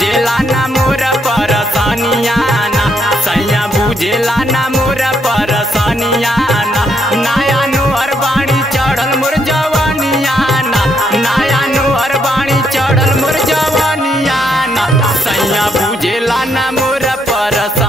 बुझेला मोर परसनिया ना सैया बुझेला मोर परसनिया ना नया नोहर बाणी चढ़ल मोर जवानिया ना नया नोहर बाणी चढ़ल मोर जवानिया ना सैया बुझेला ना मोर परसनिया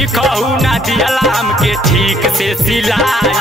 सीखऊ ना दियला हमके ठीक से सिलाई।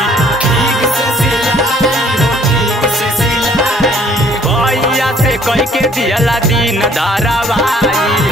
ठीक से सिलाई ठीक से सिलाई भैया से कह के दियला दिन धारावाई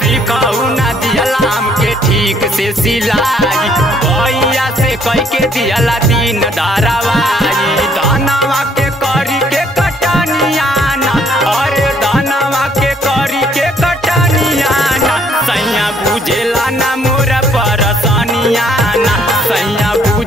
हो दिन ना दियला हमके ठीक से सिलाई। भैया से कह के दियला दिन धारावाई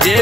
सैया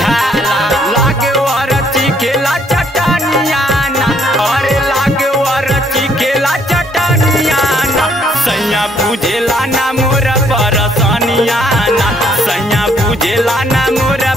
बुझेला ना मोरा